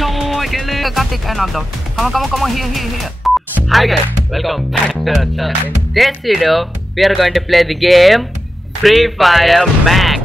Yo, I killed it. Karthik, I knocked out. Come on, come on, come on, here, here, here. Hi guys, welcome back to the channel. In this video, we are going to play the game Free Fire Max.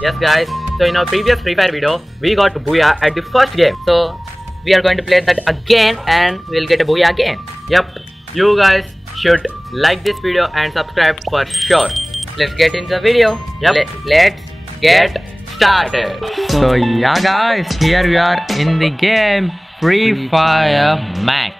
Yes guys, so in our previous Free Fire video, we got Booyah at the first game. So, we are going to play that again and we'll get a booyah again. Yep, you guys should like this video and subscribe for sure. Let's get into the video. Yep. Le- let's get started. So yeah guys, here we are in the game Free Fire Max.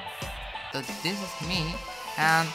So this is me and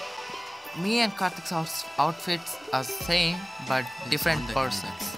me and Karthik's outfits are same but different persons.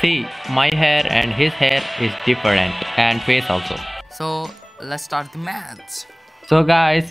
See, my hair and his hair is different and face also. So let's start the match. So guys,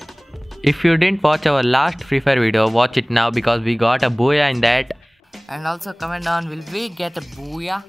if you didn't watch our last Free Fire video, watch it now because we got a booyah in that. And also comment down will we get a booyah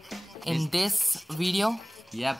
in this video? Yep.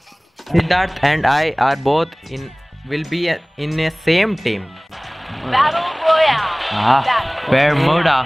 Siddharth and I are both in will be in a same team. Battle Royale. Ah, Battle Bermuda.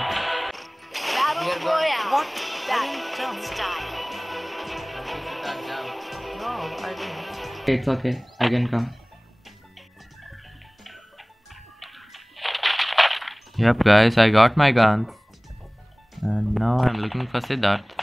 Battle We are Royale. What? That style. No, I didn't. It's okay, I can come. Yep, guys, I got my guns, and now I'm looking for Siddharth.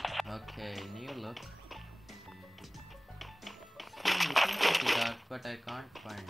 But I can't find.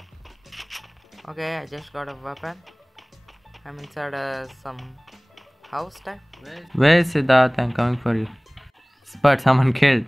Okay, I just got a weapon. I'm inside uh, some house type. Where is Where is Siddharth? I'm coming for you. But someone killed.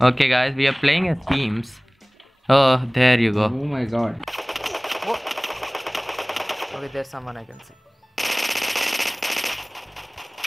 Okay, guys, we are playing as teams. Oh, there you go. Oh my god. Okay, there's someone I can see.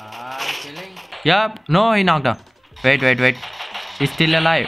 I'm killing. Yup, no, he knocked down. Wait, wait, wait. He's still alive.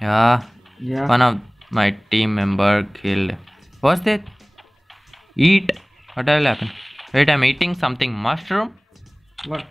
Yeah, Yeah. one of my team member killed. What's that? Eat. What will happen? Wait, I'm eating something. Mushroom? What?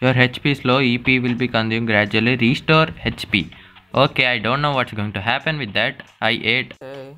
Your HP is low, EP will be consumed gradually. Restore HP. Okay, I don't know what's going to happen with that. I ate. Hey.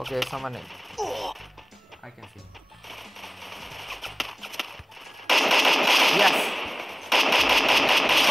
Okay, someone in. I can see. Yes.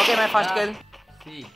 Okay, my first kill. See.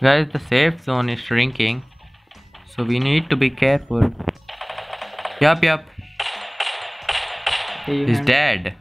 Guys, the safe zone is shrinking. So we need to be careful. Yup, yup. Hey, He's dead.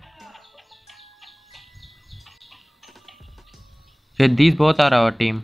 Okay, these both are our team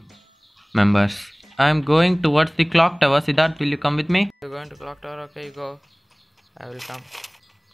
members. I'm going towards the clock tower. Siddharth, will you come with me? You're going to clock tower. Okay, you go. I will come.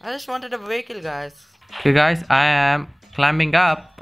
I just wanted a vehicle, guys. Okay, guys, I am climbing up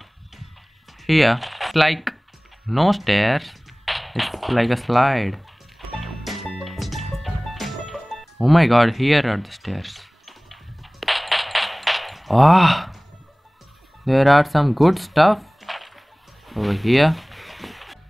here. It's like no stairs, it's like a slide. Oh my god, here are the stairs. Ah, there are some good stuff over here.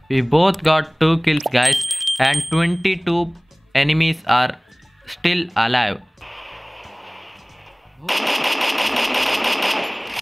We both got two kills, guys, and 22 enemies are still alive.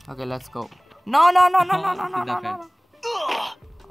Okay, let's go. No, no, no, no, no, no, no, no, no.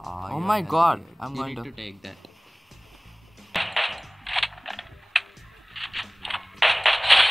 Oh my god, I'm going to. take that.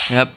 Yep.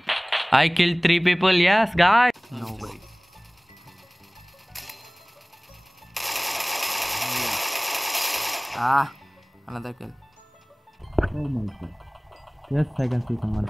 I killed three people, yes, guys. No way. Ah, another kill. Oh my god. Yes, I can see someone.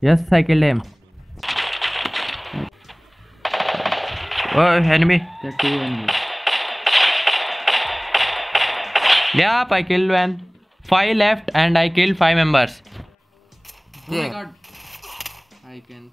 Yes, I killed him. Oh, enemy. There are two enemies. Yep, I killed one. Five left, and I killed five members. There. I can.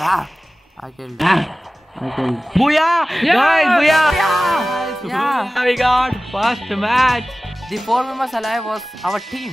Ah, I killed. I killed. Booyah! Guys, booyah! Yeah. We got first match. The four members alive was our team.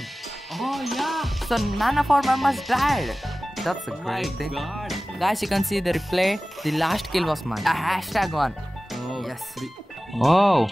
Oh yeah. So none of our members died. That's a great thing. god. Guys, you can see the replay. The last kill was mine. A hashtag one. Oh. Yes. Oh.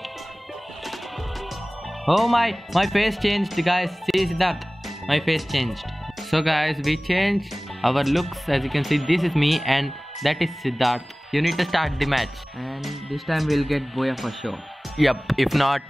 Oh my, my face changed guys. See Siddharth, my face changed. So guys, we changed our looks. As you can see, this is me and that is Siddharth. You need to start the match. And this time we'll get Booyah for sure. Yep, if not,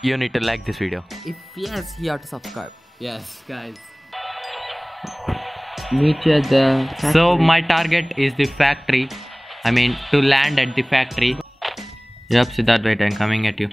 you need to like this video. If yes, you have to subscribe. Yes, guys. Meet you at the So my target is the factory. I mean to land at the factory. Yep, Siddharth, wait, I'm coming at you.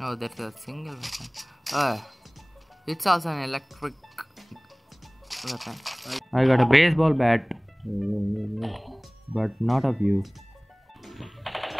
Oh, that's a single weapon. Uh, it's also an electric weapon. I got a baseball bat, but not of you.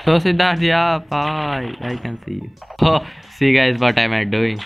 So Siddharth, yeah, bye. I can see you. Oh, see guys, what am I doing?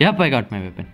Yep, I got my weapon.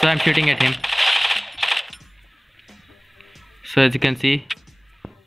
So I'm shooting at him. So as you can see,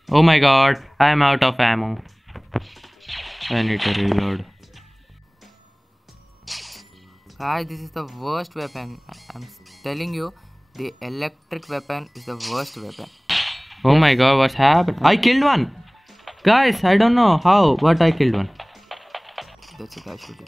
oh my god, I am out of ammo. I need to reload. Guys, this is the worst weapon. I'm telling you, the electric weapon is the worst weapon. Oh my god, what's happened? I killed one! Guys, I don't know how, but I killed one. That's a guy shooting.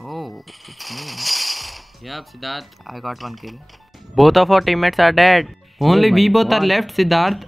Oh, it's me. Yep, Siddharth. I got one kill. Both of our teammates are dead. Only Oh we both are left, Siddharth.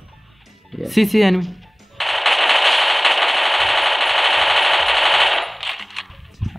Yes. See, see, enemy.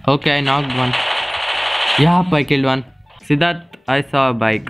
Okay, I knocked one. Yup, I killed one. Siddharth, I saw a bike.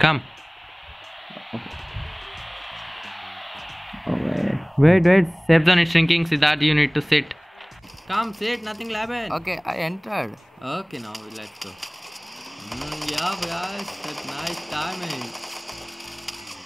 Come. Alright. Wait, wait. Safe zone is shrinking. Siddharth, you need to sit. Come, sit. Nothing will happen. Okay, I entered. Okay, now let's go. Mm, yeah, guys, that's nice timing.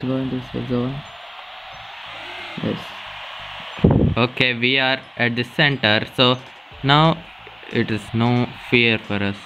Go into safe zone. Yes. Okay, we are at the center, so now it is no fear for us.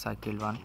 Yes, I killed one.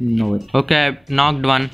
No way. Okay, I knocked one.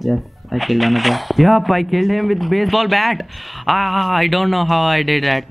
Yes, I killed another. Yup, I killed him with baseball bat. Ah, I don't know how I did that.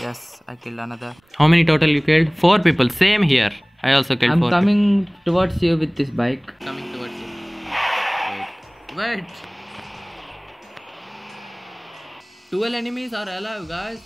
Yes, I killed another. How many total you killed? Four people. Same here. I also killed I'm four. coming towards you with this bike. Coming towards you. Wait. Wait. Twelve enemies are alive, guys.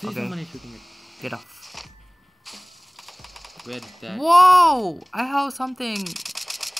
See Okay. someone is shooting it. Get off. Where is that? Whoa! I have something.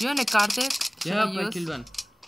You and Karthik? Should Yeah, I I use? killed one.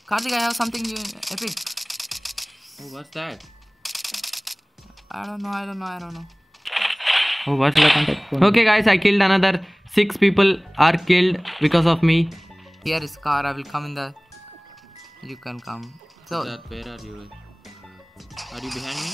Karthik, I have something you epic. Oh, what's that? I don't know, I don't know, I don't know. Oh, what's the contact? Okay, guys, I killed another six people are killed because of me. Here is car, I will come in the. You can come. So, That where are you? Are you behind me?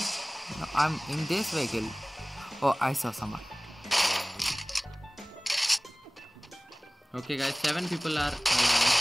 no, I'm in this vehicle. Oh, I saw someone. Okay, guys, seven people are alive.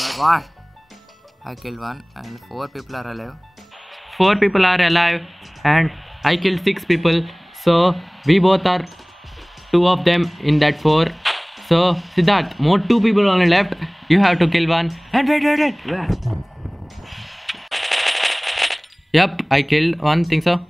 But What? I killed one, and four people are alive. four people are alive, and I killed six people. So we both are two of them in that four. So Siddharth, more two people only left. You have to kill one. And wait, wait, wait. Yep, I killed one. Think so.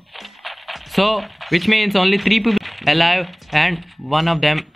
So which means only three people alive, and one of them,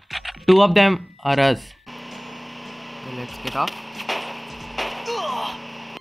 two of them are us. Okay, let's get off.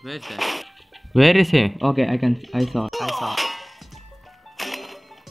Where is that? Where is he? Okay, I can. I saw. I saw.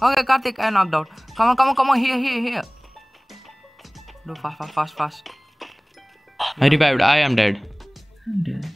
Okay, Karthik, I knocked out. Come on, come on, come on, here, here, here. Do fast, fast, fast, fast. I revived. I am dead. Dead.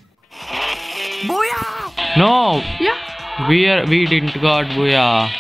Booyah! No. Yeah. We are. We didn't got booyah.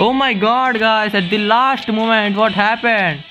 Oh my god, guys! At the last moment, what happened?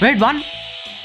Wait, one.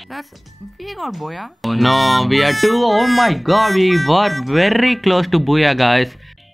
That's we got booyah. No, we are two. Oh my god, we were very close to booyah, guys.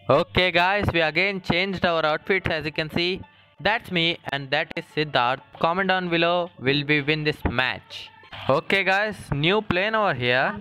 Okay, guys, we again changed our outfits as you can see. That's me, and that is Siddharth. Comment down below. Will we win this match? Okay, guys, new plane over here.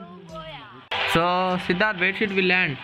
So, Siddharth, where should we land?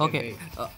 Okay. Uh,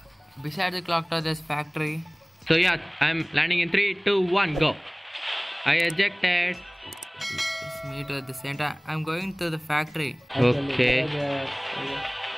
beside the clock tower, there's factory. So yeah, I'm landing in three, two, one, go. I ejected. It's me to at the center. I'm going to the factory. Okay.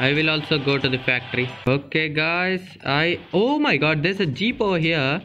I will also go to the factory. Okay, guys. I. Oh my God! There's a jeep over here.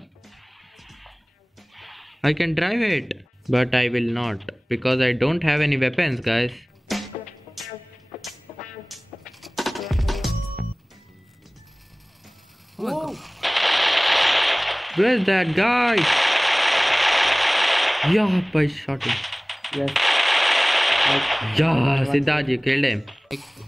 I can drive it, but I will not because I don't have any weapons, guys. Whoa. Where's that guy? Yeah, I shot him. Yes. I yeah, killed him.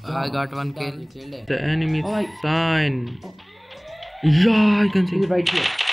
I got one kill. The enemy oh, sign. Oh. Yeah, I can see. He's right here.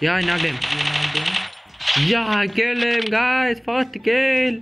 Yeah, I knocked him. You knocked him. Yeah, I killed him, guys. First kill.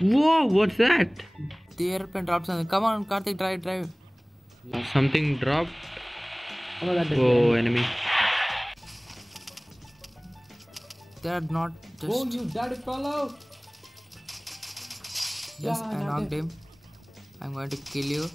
Whoa, what's that? The airplane dropped something. Come on, Karthik, drive, drive. Something dropped. Oh my god, that's the enemy. They are not just. Oh, you daddy fellow! yes, yeah, I I knocked knocked him. I'm going to kill you.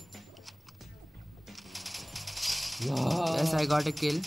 Yeah. Yes, I got a kill.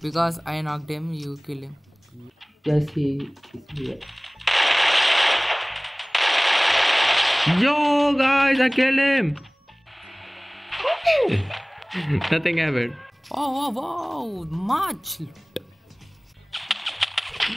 Because I knocked him, you kill him. Yes, he is here. Yo, guys, I killed him. Nothing happened. Oh, wow, wow, much.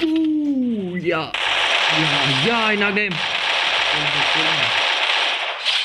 Ooh, yeah. Yeah, yeah, I knocked him.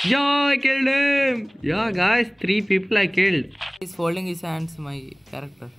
Yeah, I killed him. Yeah, guys, three people I killed. He's folding his hands, my character.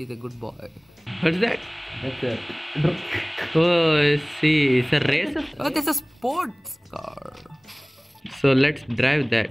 He's a good boy. What's that? That's it. Oh, I see, it's a race. Oh, there's a sports car. So let's drive that.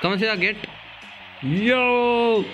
Come on, Sita, get. Yo!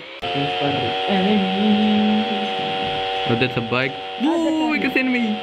Oh, that's a bike. Oh, I can see enemy.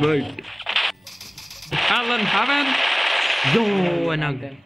Right. Alan, heaven. Yo, I knocked him.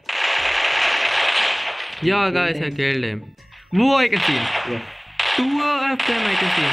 Yeah, guys, I killed him. Whoa, I can see him. Yes. Two of them I can see.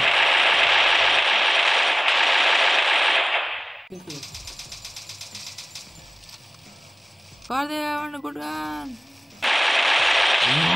Karthik, I want a good gun. Oh,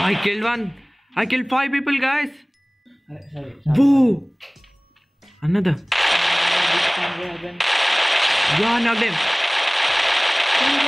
I killed one. I killed five people, guys. Sorry. Whoa! Another. Yeah, knocked him.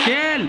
Kill!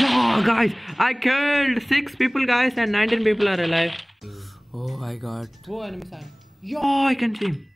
Yeah, guys, I killed six people, guys, and 19 people are alive. Oh my god. Oh, enemy sign. Yeah, I can see him.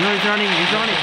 Yo, he's running, he's running.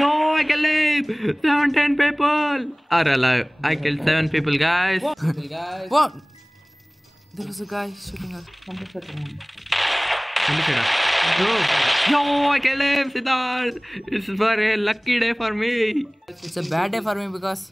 Yo, I killed him! 17 people are alive. I killed seven people, guys. People, guys. What? There was a guy shooting us. Let me set up. Yo, I killed him, Siddharth. It's for a lucky day for me. It's a bad day for me because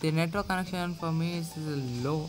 the network connection for me is low.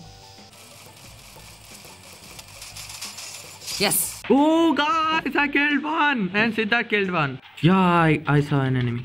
Yes! Oh, guys, I killed one. And Siddharth killed one. Yeah, I, I saw an enemy.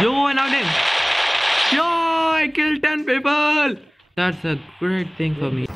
Yo, I knocked him. Yo, I killed 10 people. That's a great thing for me.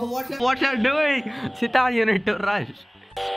What? What you're doing? Siddharth, you need to rush.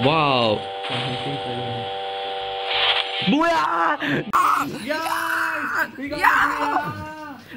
Wow. Booyah!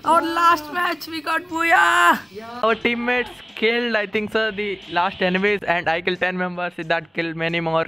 Our last match we got booyah! Our teammates killed, I think so, the last enemies, and I killed 10 members. that killed many more.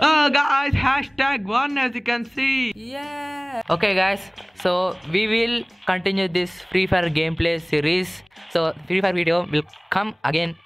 Oh, guys, hashtag one as you can see. Yeah! Okay, guys, so we will continue this Free Fire gameplay series. So, Free Fire video will come again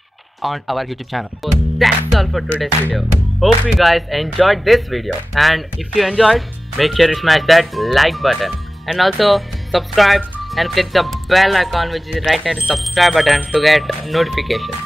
on our YouTube channel. So that's all for today's video. Hope you guys enjoyed this video. And if you enjoyed, make sure you smash that like button. And also, subscribe and click the bell icon which is right near the subscribe button to get notifications.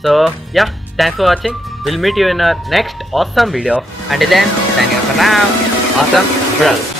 So yeah, thanks for watching. We'll meet you in our next awesome video. Until then, signing off for now. Awesome, bro.